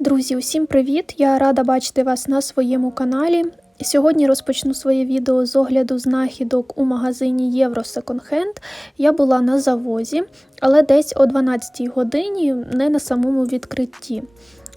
Друзі, усім привіт! Я рада бачити вас на своєму каналі. Сьогодні розпочну своє відео з огляду знахідок у магазині Євро Секонд-Хенд. Я була на завозі, але десь о 12 годині, не на самому відкритті.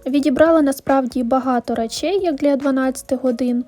Відібрала насправді багато речей, як для 12 годин.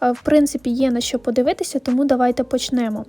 В принципі, є на що подивитися, тому давайте почнемо.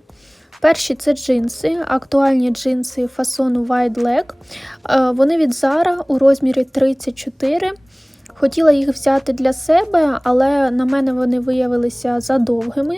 Перші це джинси, актуальні джинси фасону Wide Leg. Вони від Zara у розмірі 34. Хотіла їх взяти для себе, але на мене вони виявилися задовгими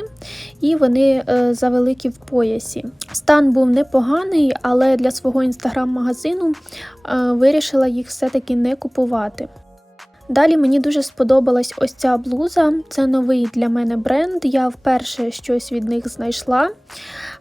і вони е, завеликі в поясі. Стан був непоганий, але для свого інстаграм-магазину е, вирішила їх все-таки не купувати. Далі мені дуже сподобалась ось ця блуза. Це новий для мене бренд. Я вперше щось від них знайшла.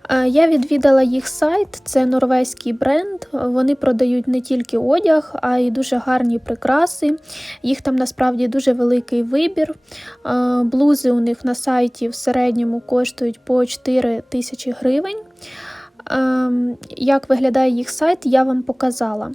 Е, Я відвідала їх сайт, це норвезький бренд. Вони продають не тільки одяг, а й дуже гарні прикраси. Їх там насправді дуже великий вибір. Е, Блузи у них на сайті в середньому коштують по 4 тисячі гривень. Ем, Як виглядає їх сайт, я вам показала.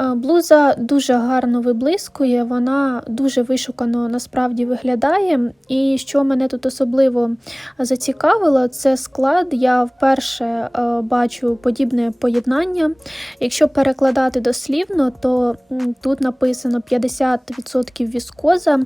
Е, Блуза дуже гарно виблискує, вона дуже вишукано насправді виглядає. І що мене тут особливо зацікавило, це склад. Я вперше е, бачу подібне поєднання. Якщо перекладати дослівно, то тут написано 50% віскоза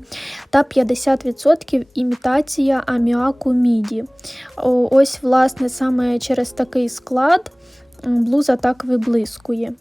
та 50% імітація аміаку міді. Ось, власне, саме через такий склад блуза так виблискує.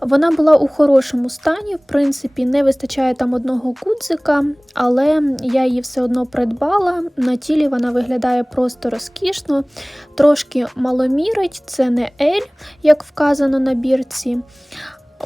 Вона була у хорошому стані, в принципі, не вистачає там одного куцика, але я її все одно придбала. На тілі вона виглядає просто розкішно, трошки маломірить, це не L, як вказано на бірці.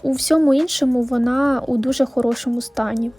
У всьому іншому вона у дуже хорошому стані.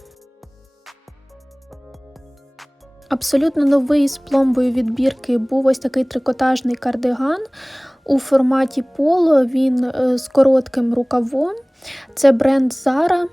Абсолютно новий з пломбою відбірки був ось такий трикотажний кардиган у форматі поло. Він е, з коротким рукавом. Це бренд Zara.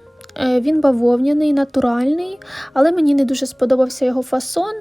Е, Він бавовняний, натуральний, але мені не дуже сподобався його фасон.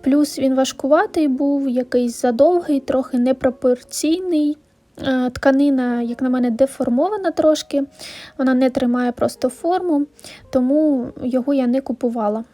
Плюс він важкуватий був, якийсь задовгий, трохи непропорційний. Е, Тканина, як на мене, деформована трошки, вона не тримає просто форму, тому його я не купувала.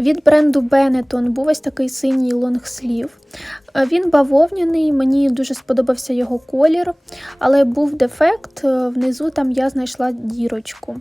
Від бренду Benetton був ось такий синій лонгслів. Е, Він бавовняний, мені дуже сподобався його колір, але був дефект, е, внизу там я знайшла дірочку.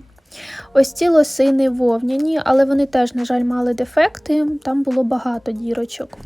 Ось ці лосини вовняні, але вони теж, на жаль, мали дефекти, там було багато дірочок.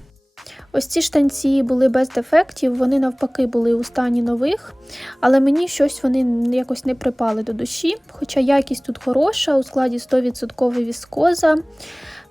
Ось ці штанці були без дефектів, вони навпаки були у стані нових, але мені щось вони якось не припали до душі. Хоча якість тут хороша, у складі 100% віскоза.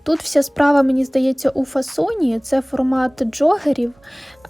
Тут вся справа, мені здається, у фасоні, це формат джогерів.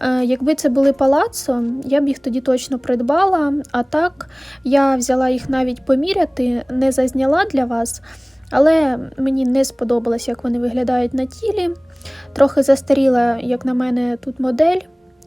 Е, Якби це були палацо, я б їх тоді точно придбала. А так я взяла їх навіть поміряти, не зазняла для вас, але мені не сподобалось, як вони виглядають на тілі. Трохи застаріла, як на мене, тут модель.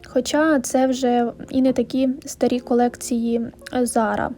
Хоча це вже і не такі старі колекції Zara.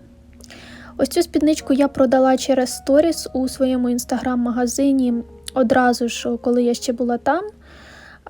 Ось цю спідничку я продала через сторіс у своєму інстаграм-магазині одразу ж, коли я ще була там.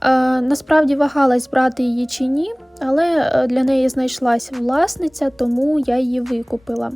Е, насправді вагалась брати її чи ні, але е, для неї знайшлась власниця, тому я її викупила.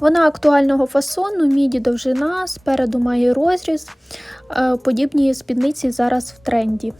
Вона актуального фасону, міді довжина, спереду має розріз. Е, подібні спідниці зараз в тренді.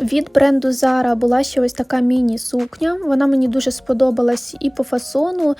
Від бренду Zara була ще ось така міні-сукня. Вона мені дуже сподобалась і по фасону,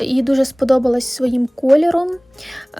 і дуже сподобалась своїм кольором.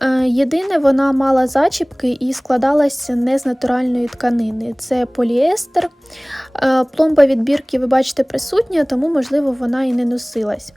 Е, Єдине, вона мала зачіпки і складалася не з натуральної тканини. Це поліестер. Е, Пломба відбірки, ви бачите, присутня, тому, можливо, вона і не носилась.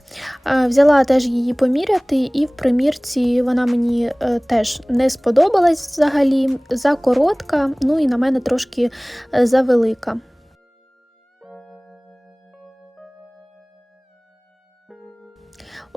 Е, Взяла теж її поміряти, і в примірці вона мені теж не сподобалась взагалі. Закоротка, ну і на мене трошки завелика.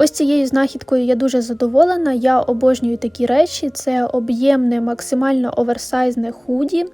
Ось цією знахідкою я дуже задоволена. Я обожнюю такі речі. Це об'ємне, максимально оверсайзне худі.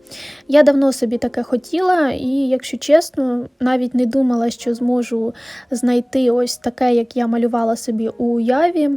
Я давно собі таке хотіла, і, якщо чесно, навіть не думала, що зможу знайти ось таке, як я малювала собі у уяві.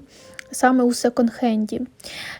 саме у секонд-хенді.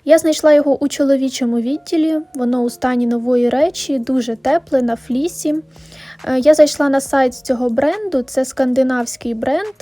Я знайшла його у чоловічому відділі, воно у стані нової речі, дуже тепле на флісі. Е, я зайшла на сайт цього бренду, це скандинавський бренд.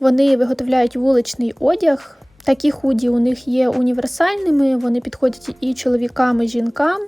Вони виготовляють вуличний одяг. Такі худі у них є універсальними, вони підходять і чоловікам, і жінкам.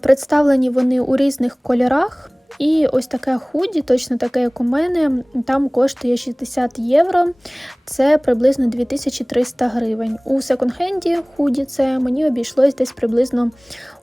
Представлені вони у різних кольорах. І ось таке худі, точно таке, як у мене, там коштує 60 євро, це приблизно 2300 гривень. У секонд-хенді худі це мені обійшлось десь приблизно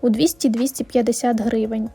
у 200-250 гривень.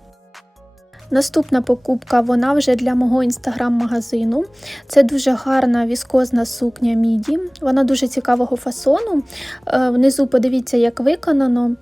Наступна покупка вона вже для мого інстаграм-магазину. Це дуже гарна віскозна сукня міді. Вона дуже цікавого фасону. Е, внизу подивіться, як виконано.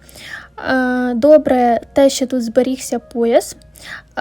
Е, добре, те, що тут зберігся пояс.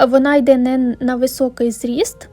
Вона йде не на високий зріст,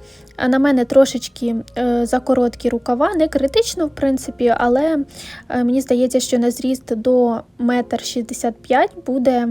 на мене трошечки е, за короткі рукава, не критично, в принципі, але е, мені здається, що на зріст до 1,65 м буде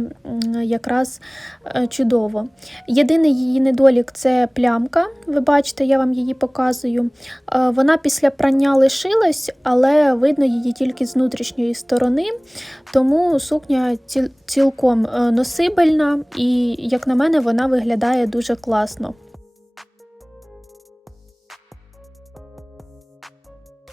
якраз е, чудово. Єдиний її недолік це плямка. Ви бачите, я вам її показую. Вона після прання лишилась, але видно її тільки з внутрішньої сторони, тому сукня цілком носибельна і, як на мене, вона виглядає дуже класно.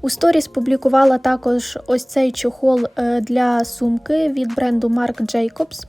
У сторіс публікувала також ось цей чохол е, для сумки від бренду Marc Jacobs.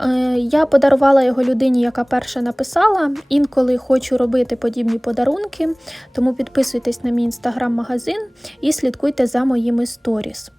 Е, я подарувала його людині, яка перша написала. Інколи хочу робити подібні подарунки, тому підписуйтесь на мій інстаграм-магазин і слідкуйте за моїми сторіс.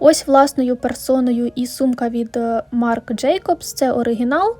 Ось власною персоною і сумка від е, Marc Jacobs, це оригінал,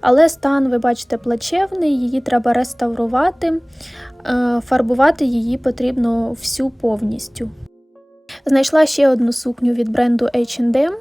але стан, ви бачите, плачевний, її треба реставрувати, е, фарбувати її потрібно всю повністю. Знайшла ще одну сукню від бренду H&M.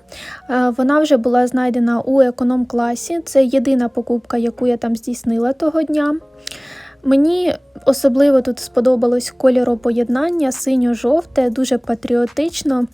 Вона вже була знайдена у економ-класі. Це єдина покупка, яку я там здійснила того дня. Мені особливо тут сподобалось кольоропоєднання синьо-жовте, дуже патріотично.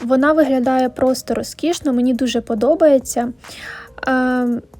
Вона виглядає просто розкішно, мені дуже подобається.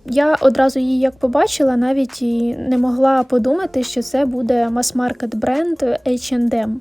Я одразу її як побачила, навіть і не могла подумати, що це буде мас-маркет бренд H&M.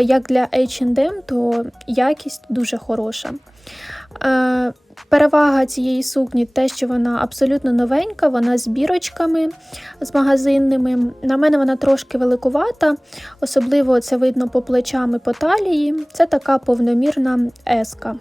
Як для H&M, то якість дуже хороша. Перевага цієї сукні те, що вона абсолютно новенька, вона з бірочками з магазинними. На мене вона трошки великувата, особливо це видно по плечам і по талії. Це така повномірна еска.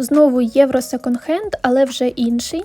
Знову євро секонд-хенд, але вже інший.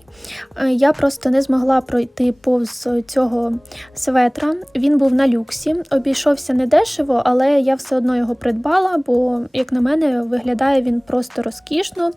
Е, я просто не змогла пройти повз цього светра. Він був на люксі, обійшовся недешево, але я все одно його придбала, бо, як на мене, виглядає він просто розкішно.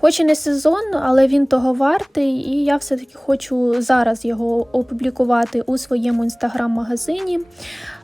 Хоч і не сезон, але він того вартий, і я все-таки хочу зараз його опублікувати у своєму інстаграм-магазині.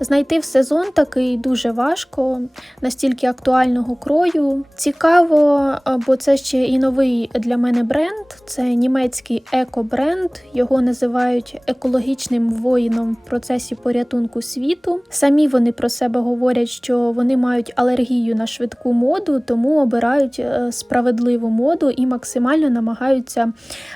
Знайти в сезон такий дуже важко, настільки актуального крою. Цікаво, бо це ще і новий для мене бренд. Це німецький еко-бренд. Його називають екологічним воїном в процесі порятунку світу. Самі вони про себе говорять, що вони мають алергію на швидку моду, тому обирають е, справедливу моду і максимально намагаються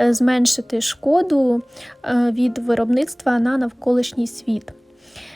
е, зменшити шкоду е, від виробництва на навколишній світ.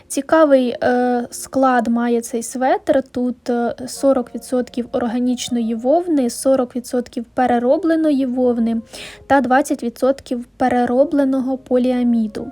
Цікавий е, склад має цей светр. Тут 40% е, органічної вовни, 40% переробленої вовни та 20% переробленого поліаміду.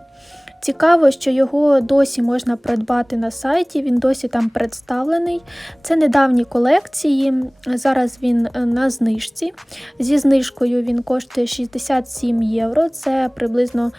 Цікаво, що його досі можна придбати на сайті, він досі там представлений. Це недавні колекції. Зараз він е, на знижці. Зі знижкою він коштує 67 євро, це приблизно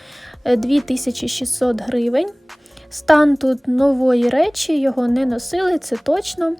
2600 гривень. Стан тут нової речі, його не носили, це точно.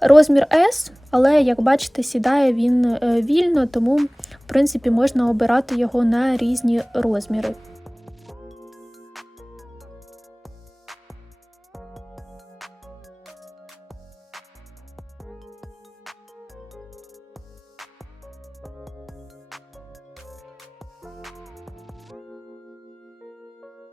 Розмір S, але, як бачите, сідає він е, вільно, тому, в принципі, можна обирати його на різні розміри.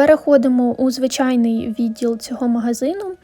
Переходимо у звичайний відділ цього магазину.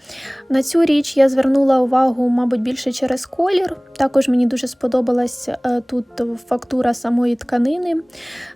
На цю річ я звернула увагу, мабуть, більше через колір. Також мені дуже сподобалась е, тут фактура самої тканини.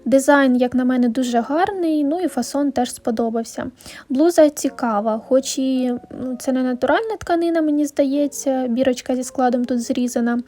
Дизайн, як на мене, дуже гарний, ну і фасон теж сподобався. Блуза цікава, хоч і ну, це не натуральна тканина, мені здається, бірочка зі складом тут зрізана.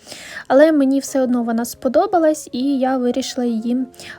Але мені все одно вона сподобалась і я вирішила її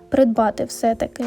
придбати все-таки.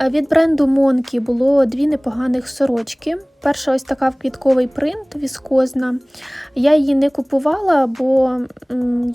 Від бренду Монкі було дві непоганих сорочки. Перша ось така в квітковий принт віскозна. Я її не купувала, бо,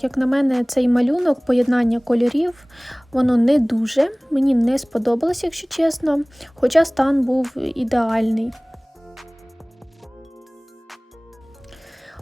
як на мене, цей малюнок, поєднання кольорів, воно не дуже. Мені не сподобалось, якщо чесно, хоча стан був ідеальний.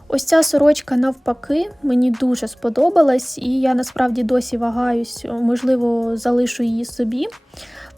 Ось ця сорочка, навпаки, мені дуже сподобалась, і я насправді досі вагаюсь, можливо, залишу її собі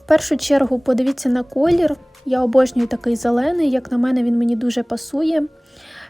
першу чергу подивіться на колір. Я обожнюю такий зелений, як на мене, він мені дуже пасує.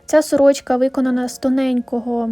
Ця сорочка виконана з тоненького,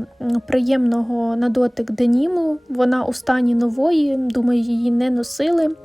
приємного на дотик деніму. Вона у стані нової, думаю, її не носили.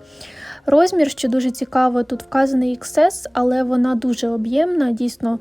Розмір, що дуже цікаво, тут вказаний XS, але вона дуже об'ємна, дійсно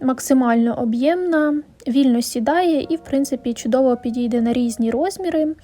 максимально об'ємна, вільно сідає і, в принципі, чудово підійде на різні розміри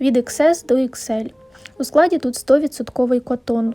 від XS до XL. У складі тут 100% котон.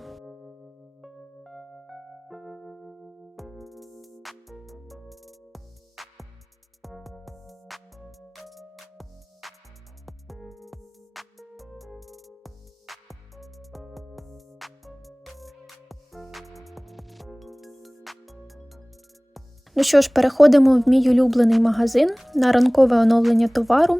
Ну що ж, переходимо в мій улюблений магазин на ранкове оновлення товару.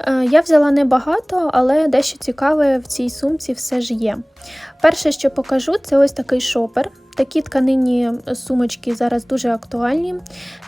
Е, я взяла небагато, але дещо цікаве в цій сумці все ж є. Перше, що покажу, це ось такий шопер. Такі тканинні сумочки зараз дуже актуальні,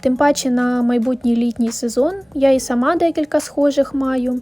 тим паче на майбутній літній сезон. Я і сама декілька схожих маю.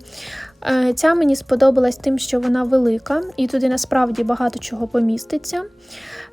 Е, ця мені сподобалась тим, що вона велика, і туди насправді багато чого поміститься.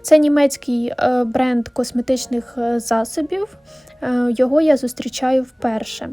Це німецький е, бренд косметичних засобів, його я зустрічаю вперше.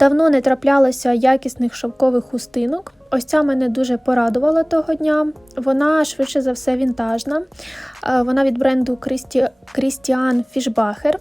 Давно не траплялося якісних шовкових хустинок. Ось ця мене дуже порадувала того дня. Вона швидше за все вінтажна. Е, вона від бренду Крістіан Фішбахер.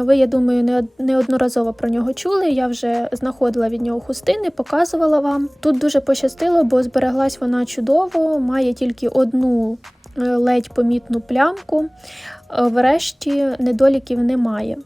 Ви, я думаю, неодноразово про нього чули. Я вже знаходила від нього хустини, показувала вам. Тут дуже пощастило, бо збереглась вона чудово, має тільки одну е, ледь помітну плямку, е, врешті недоліків немає.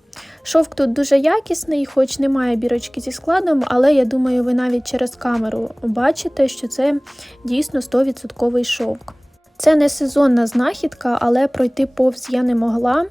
Шовк тут дуже якісний, хоч немає бірочки зі складом, але я думаю, ви навіть через камеру бачите, що це дійсно 100% шовк. Це не сезонна знахідка, але пройти повз я не могла.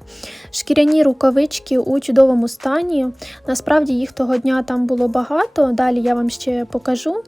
Шкіряні рукавички у чудовому стані. Насправді їх того дня там було багато, далі я вам ще покажу.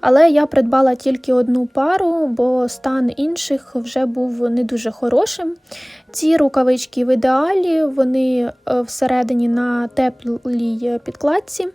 Але я придбала тільки одну пару, бо стан інших вже був не дуже хорошим. Ці рукавички в ідеалі, вони е, всередині на теплій підкладці.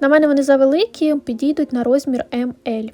На мене вони завеликі, підійдуть на розмір ML.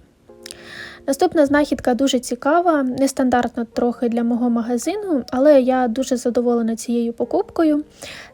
Наступна знахідка дуже цікава, нестандартна трохи для мого магазину, але я дуже задоволена цією покупкою.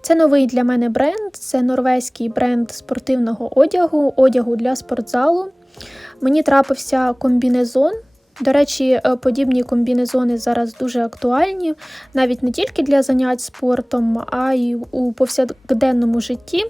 Це новий для мене бренд, це норвезький бренд спортивного одягу, одягу для спортзалу. Мені трапився комбінезон До речі, е, подібні комбінезони зараз дуже актуальні, навіть не тільки для занять спортом, а й у повсякденному житті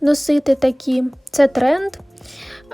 носити такі. Це тренд.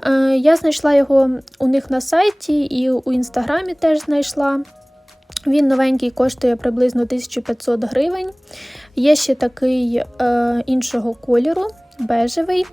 Е, я знайшла його у них на сайті і у інстаграмі теж знайшла. Він новенький коштує приблизно 1500 гривень. Є ще такий е, іншого кольору, бежевий.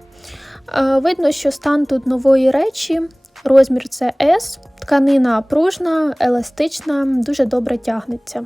Е, видно, що стан тут нової речі, розмір це S, тканина пружна, еластична, дуже добре тягнеться.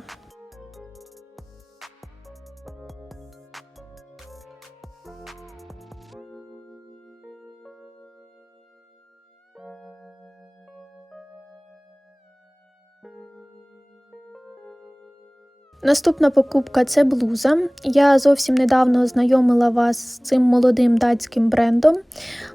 Наступна покупка це блуза. Я зовсім недавно ознайомила вас з цим молодим датським брендом.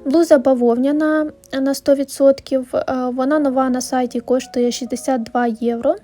Блуза бавовняна на 100%. Е, вона нова на сайті коштує 62 євро,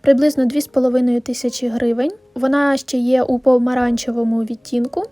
приблизно 2,5 тисячі гривень. Вона ще є у помаранчевому відтінку.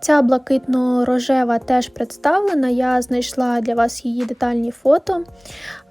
Ця блакитно-рожева теж представлена. Я знайшла для вас її детальні фото.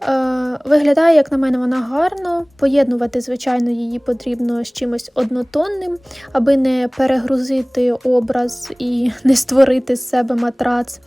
Е, Виглядає, як на мене, вона гарно. Поєднувати, звичайно, її потрібно з чимось однотонним, аби не перегрузити образ і не створити з себе матрац.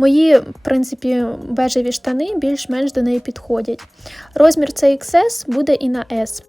Мої, в принципі, бежеві штани більш-менш до неї підходять. Розмір це XS буде і на S.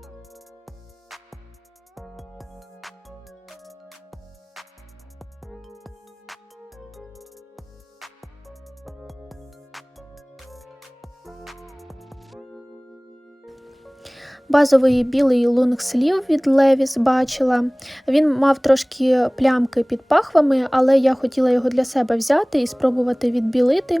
Базовий білий лонгслів від Levi's бачила. Він мав трошки плямки під пахвами, але я хотіла його для себе взяти і спробувати відбілити.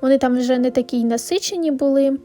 Вони там вже не такі насичені були,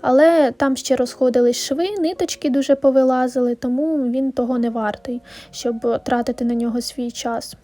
але там ще розходились шви, ниточки дуже повилазили, тому він того не вартий, щоб тратити на нього свій час.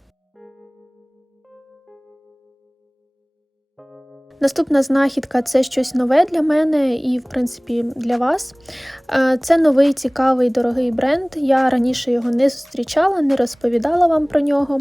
Наступна знахідка це щось нове для мене і, в принципі, для вас. Е, це новий цікавий дорогий бренд. Я раніше його не зустрічала, не розповідала вам про нього.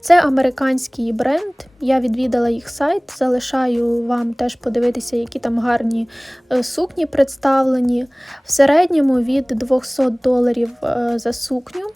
Це американський бренд. Я відвідала їх сайт, залишаю вам теж подивитися, які там гарні е, сукні представлені. В середньому від 200 доларів е, за сукню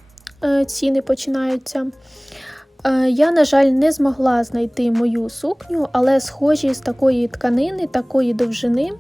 ціни починаються. Е, я, на жаль, не змогла знайти мою сукню, але схожі з такої тканини, такої довжини.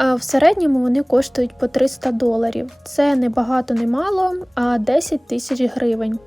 Е, в середньому вони коштують по 300 доларів. Це не багато, не мало, а 10 тисяч гривень.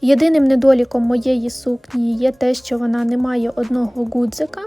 Єдиним недоліком моєї сукні є те, що вона не має одного гудзика.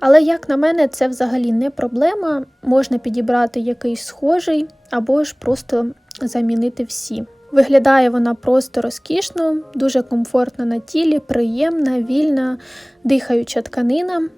Але, як на мене, це взагалі не проблема. Можна підібрати якийсь схожий або ж просто замінити всі. Виглядає вона просто розкішно, дуже комфортно на тілі, приємна, вільна, дихаюча тканина.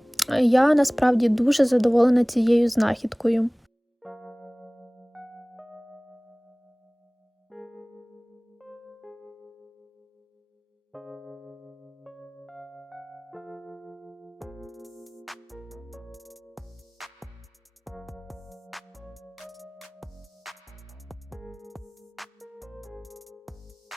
Я насправді дуже задоволена цією знахідкою.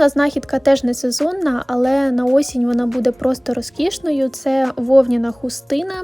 Наступна знахідка теж не сезонна, але на осінь вона буде просто розкішною. Це вовняна хустина.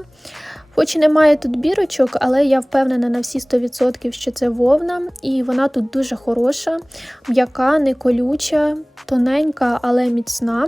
Хоч і немає тут бірочок, але я впевнена на всі 100%, що це вовна, і вона тут дуже хороша, м'яка, не колюча, тоненька, але міцна.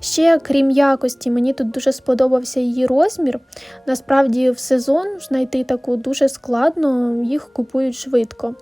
Ще, крім якості, мені тут дуже сподобався її розмір. Насправді, в сезон знайти таку дуже складно, їх купують швидко.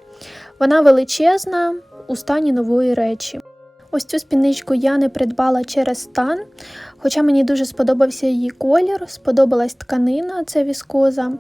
Вона величезна у стані нової речі. Ось цю спідничку я не придбала через стан, хоча мені дуже сподобався її колір, сподобалась тканина, це віскоза.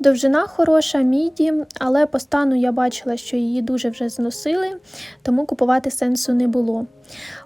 Довжина хороша, міді, але по стану я бачила, що її дуже вже зносили, тому купувати сенсу не було.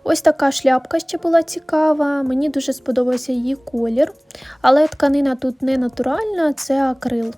Ось така шляпка ще була цікава, мені дуже сподобався її колір, але тканина тут не натуральна, це акрил.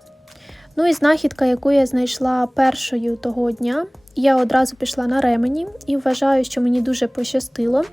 Ну і знахідка, яку я знайшла першою того дня. Я одразу пішла на ремені і вважаю, що мені дуже пощастило,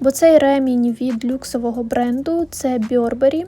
Бо цей ремінь від люксового бренду це Burberry.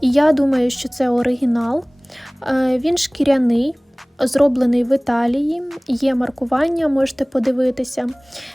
І я думаю, що це оригінал. Е, Він шкіряний, зроблений в Італії. Є маркування, можете подивитися.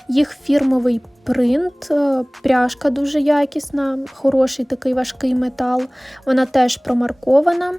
Їх фірмовий принт, е, пряжка дуже якісна, хороший такий важкий метал. Вона теж промаркована.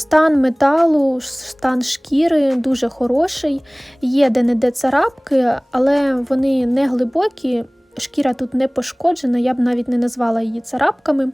Стан металу, стан шкіри дуже хороший. Є де-не-де царапки, але вони не глибокі. Шкіра тут не пошкоджена, я б навіть не назвала її царапками.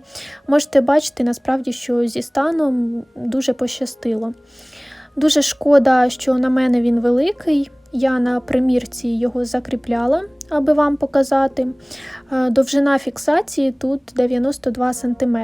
Можете бачити, насправді, що зі станом дуже пощастило. Дуже шкода, що на мене він великий. Я на примірці його закріпляла, аби вам показати. Е, Довжина фіксації тут 92 см.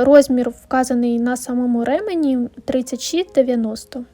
Розмір вказаний на самому ремені 36,90.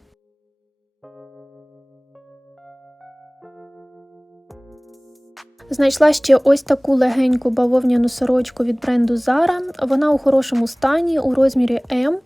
Знайшла ще ось таку легеньку бавовняну сорочку від бренду Zara. Вона у хорошому стані у розмірі М.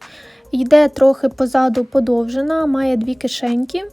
Йде трохи позаду подовжена, має дві кишеньки.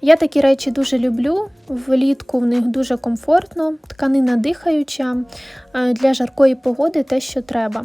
Я такі речі дуже люблю. Влітку в них дуже комфортно, тканина дихаюча, е, для жаркої погоди те, що треба.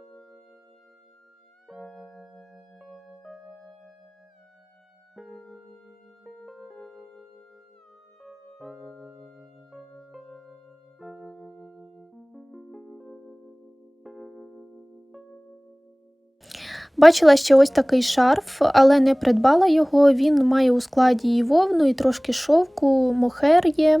Бачила ще ось такий шарф, але не придбала його. Він має у складі і вовну, і трошки шовку, мохер є.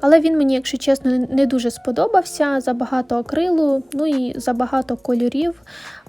Але він мені, якщо чесно, не дуже сподобався. Забагато акрилу, ну і забагато кольорів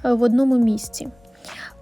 е, в одному місці.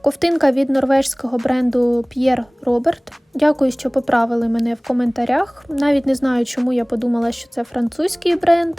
Ковтинка від норвежського бренду Pierre Robert. Дякую, що поправили мене в коментарях. Навіть не знаю, чому я подумала, що це французький бренд.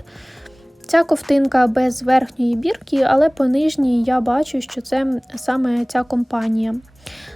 Ця ковтинка без верхньої бірки, але по нижній я бачу, що це саме ця компанія.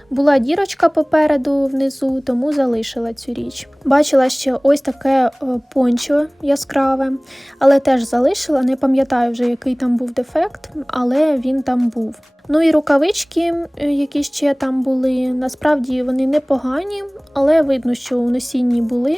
Була дірочка попереду внизу, тому залишила цю річ. Бачила ще ось таке е, пончо яскраве, але теж залишила. Не пам'ятаю вже, який там був дефект, але він там був. Ну і рукавички, е, які ще там були, насправді вони непогані, але видно, що у носінні були.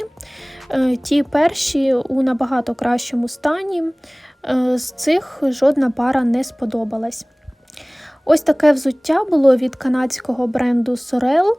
Е, ті перші у набагато кращому стані. З цих жодна пара не сподобалась. Ось таке взуття було від канадського бренду Sorel.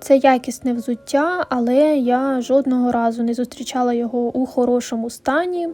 Це якісне взуття, але я жодного разу не зустрічала його у хорошому стані.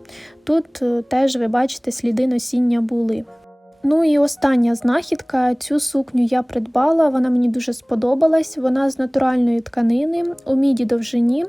Тут е, теж, ви бачите, сліди носіння були. Ну і остання знахідка. Цю сукню я придбала, вона мені дуже сподобалась. Вона з натуральної тканини у міді довжині.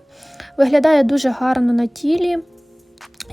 Виглядає дуже гарно на тілі.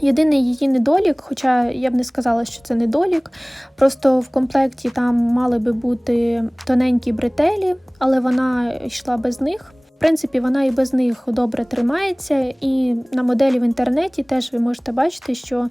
Єдиний її недолік, хоча я б не сказала, що це недолік, просто в комплекті там мали би бути тоненькі бретелі, але вона йшла без них. В принципі, вона і без них добре тримається, і на моделі в інтернеті теж ви можете бачити, що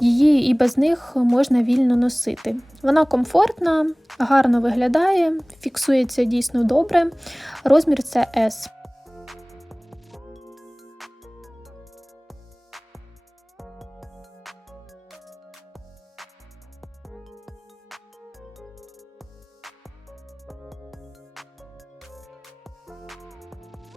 її і без них можна вільно носити. Вона комфортна, гарно виглядає, фіксується дійсно добре. Розмір це S.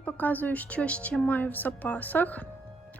показую, що ще маю в запасах.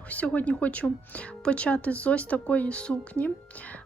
Сьогодні хочу почати з ось такої сукні.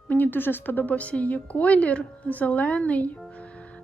Мені дуже сподобався її колір, зелений.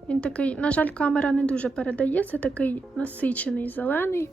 Він такий, на жаль, камера не дуже передає, це такий насичений зелений.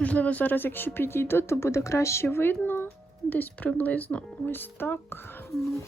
Можливо, зараз, якщо підійду, то буде краще видно. Десь приблизно ось так. Ну,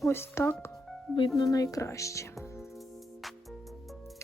Ось так видно найкраще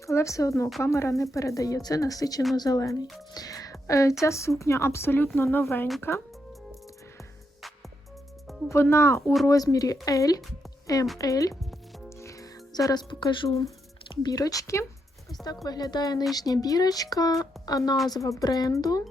але все одно камера не передає. Це насичено зелений. Е, ця сукня абсолютно новенька. Вона у розмірі L, ML. Зараз покажу бірочки. Ось так виглядає нижня бірочка, назва бренду.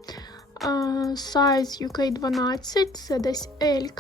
Size UK12, це десь L,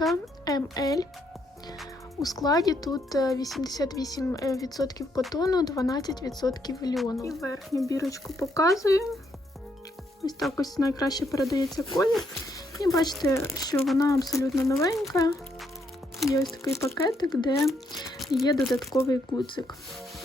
ML. У складі тут е, 88% котону, 12% льону. І верхню бірочку показую. Ось так ось найкраще передається колір. І бачите, що вона абсолютно новенька. Є ось такий пакетик, де є додатковий гудзик.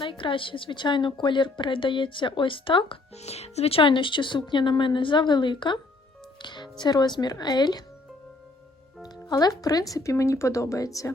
Найкраще, звичайно, колір передається ось так. Звичайно, що сукня на мене завелика. Це розмір L. Але, в принципі, мені подобається,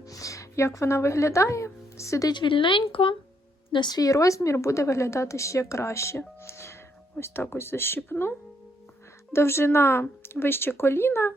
як вона виглядає. Сидить вільненько, на свій розмір буде виглядати ще краще. Ось так ось защіпну. Довжина вище коліна.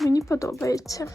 Мені подобається.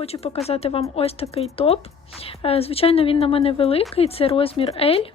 Хочу показати вам ось такий топ. Е, Звичайно, він на мене великий, це розмір L.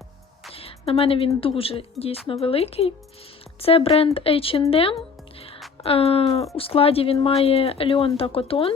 На мене він дуже дійсно великий. Це бренд H&M. Е, У складі він має льон та котон.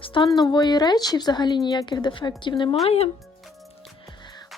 Стан нової речі взагалі ніяких дефектів немає.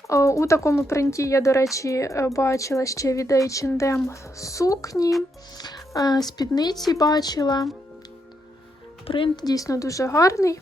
Е, У такому принті я, до речі, бачила ще від H&M сукні, спідниці бачила. Принт дійсно дуже гарний.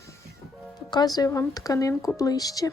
Показую вам тканинку ближче.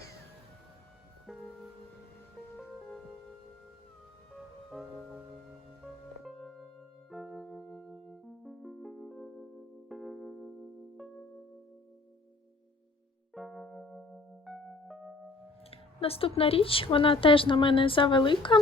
Наступна річ, вона теж на мене завелика.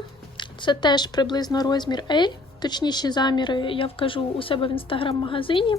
Це теж приблизно розмір L. Точніші заміри я вкажу у себе в інстаграм-магазині.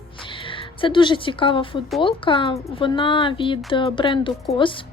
Це дуже цікава футболка. Вона від бренду COS.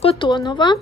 Котонова.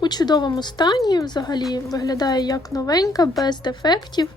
У чудовому стані, взагалі виглядає як новенька, без дефектів.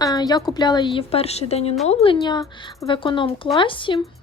Е, Я купляла її в перший день оновлення в економ-класі. Хочу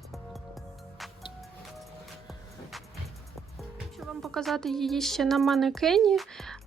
показати її ще на манекені.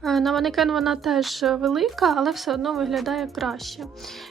Е, На манекен вона теж велика, але все одно виглядає краще.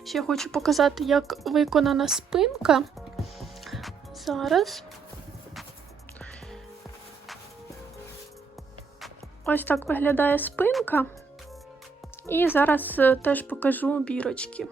Ще хочу показати, як виконана спинка. Зараз. Ось так виглядає спинка. І зараз е, теж покажу бірочки.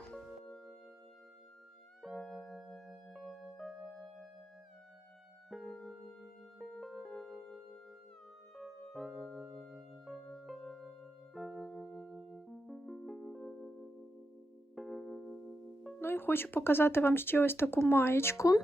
Хочу показати вам ще ось таку маєчку.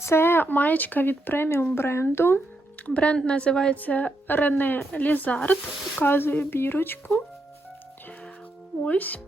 Це маєчка від преміум бренду. Бренд називається Рене Лізард. Показую бірочку. Ось.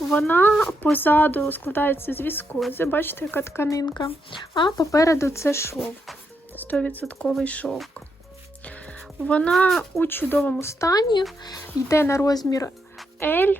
Вона позаду складається з віскози, бачите, яка тканинка. А попереду це шовк. 100% шовк. Вона у чудовому стані, йде на розмір L.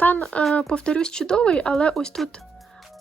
Стан, е, повторюсь, чудовий, але ось тут,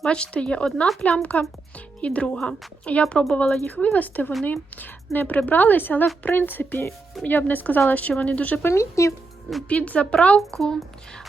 бачите, є одна плямка і друга. Я пробувала їх вивести, вони не прибрались, але в принципі, я б не сказала, що вони дуже помітні. Під заправку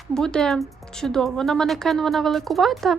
буде чудово. На манекен вона великувата,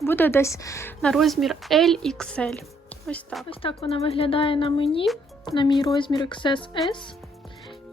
буде десь на розмір LXL. Ось так. Ось так вона виглядає на мені, на мій розмір XSS.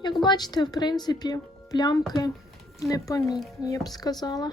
Як бачите, в принципі, плямки непомітні, я б сказала.